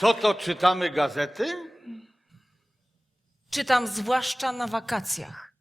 Co to czytamy gazety? Czytam zwłaszcza na wakacjach.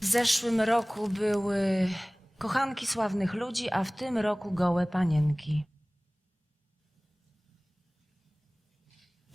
W zeszłym roku były kochanki sławnych ludzi, a w tym roku gołe panienki.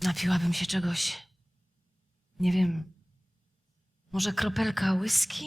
Napiłabym się czegoś. Nie wiem. Może kropelka whisky?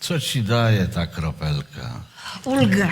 Co ci daje ta kropelka? Ulgę.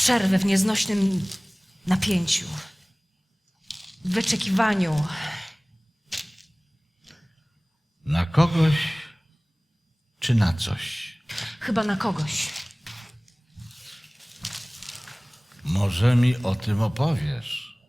Przerwę w nieznośnym napięciu. W wyczekiwaniu. Na kogoś czy na coś? Chyba na kogoś. Może mi o tym opowiesz?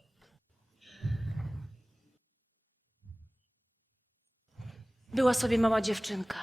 Była sobie mała dziewczynka.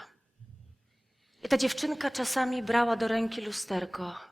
I ta dziewczynka czasami brała do ręki lusterko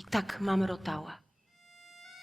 i tak mamrotała.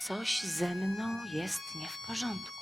Coś ze mną jest nie w porządku.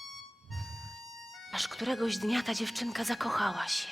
Aż któregoś dnia ta dziewczynka zakochała się.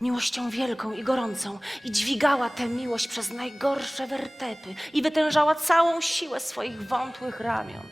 Miłością wielką i gorącą i dźwigała tę miłość przez najgorsze wertepy i wytężała całą siłę swoich wątłych ramion.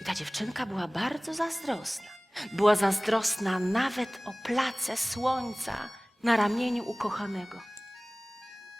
I ta dziewczynka była bardzo zazdrosna. Była zazdrosna nawet o placę słońca na ramieniu ukochanego.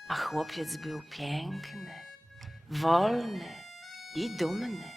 A chłopiec był piękny, wolny i dumny.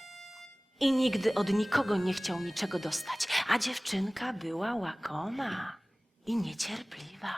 I nigdy od nikogo nie chciał niczego dostać, a dziewczynka była łakoma i niecierpliwa.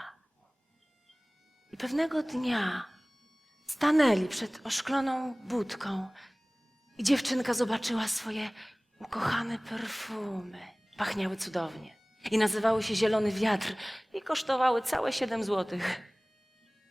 I pewnego dnia stanęli przed oszkloną budką i dziewczynka zobaczyła swoje ukochane perfumy. Pachniały cudownie i nazywały się Zielony Wiatr i kosztowały całe siedem złotych.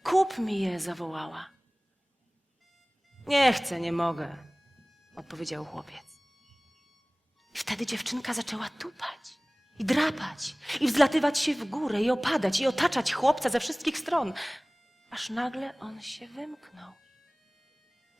Kup mi je, zawołała. Nie chcę, nie mogę, odpowiedział chłopiec. I wtedy dziewczynka zaczęła tupać i drapać i wzlatywać się w górę i opadać i otaczać chłopca ze wszystkich stron, aż nagle on się wymknął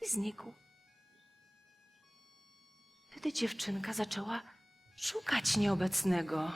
i znikł. Wtedy dziewczynka zaczęła szukać nieobecnego.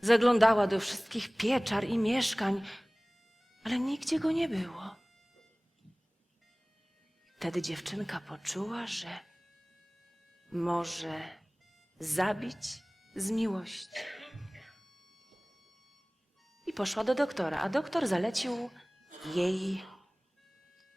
Zaglądała do wszystkich pieczar i mieszkań, ale nigdzie go nie było. Wtedy dziewczynka poczuła, że może zabić z miłości. I poszła do doktora, a doktor zalecił jej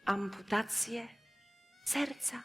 amputację serca.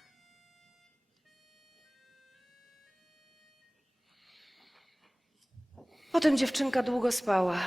Potem dziewczynka długo spała,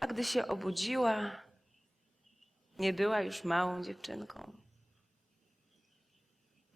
a gdy się obudziła, nie była już małą dziewczynką.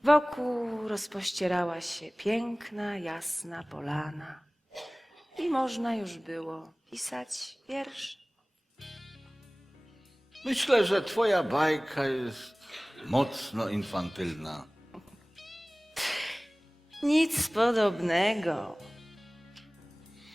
Wokół rozpościerała się piękna, jasna polana i można już było pisać wiersz. Myślę, że twoja bajka jest mocno infantylna. Nic podobnego.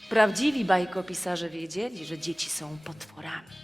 Prawdziwi bajkopisarze wiedzieli, że dzieci są potworami.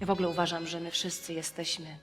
Ja w ogóle uważam, że my wszyscy jesteśmy,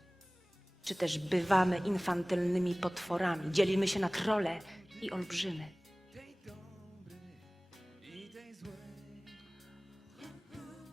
czy też bywamy infantylnymi potworami. Dzielimy się na trole i olbrzymy.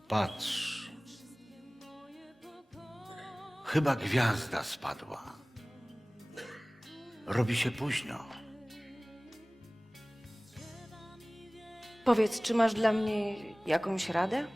Patrz. Chyba gwiazda spadła. Robi się późno. Powiedz, czy masz dla mnie jakąś radę?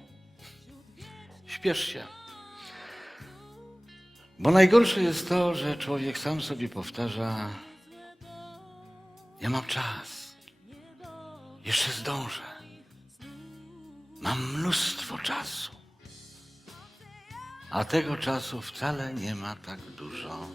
Śpiesz się. Bo najgorsze jest to, że człowiek sam sobie powtarza: Ja mam czas. Jeszcze zdążę. Mam mnóstwo czasu. A tego czasu wcale nie ma tak dużo.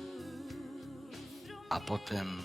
A potem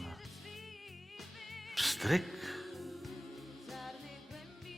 pstryk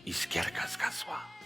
i skierka zgasła.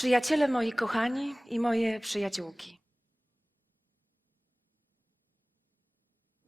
Przyjaciele moi kochani i moje przyjaciółki.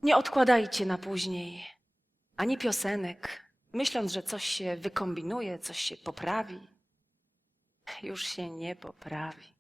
Nie odkładajcie na później ani piosenek, myśląc, że coś się wykombinuje, coś się poprawi. Już się nie poprawi.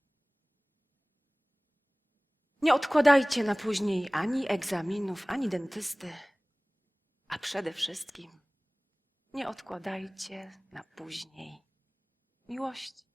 Nie odkładajcie na później ani egzaminów, ani dentysty, a przede wszystkim nie odkładajcie na później miłości.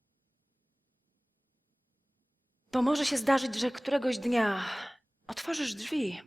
Bo może się zdarzyć, że któregoś dnia otworzysz drzwi,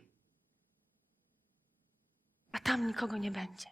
a tam nikogo nie będzie.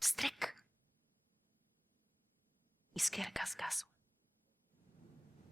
Stryk. Iskierka zgasła.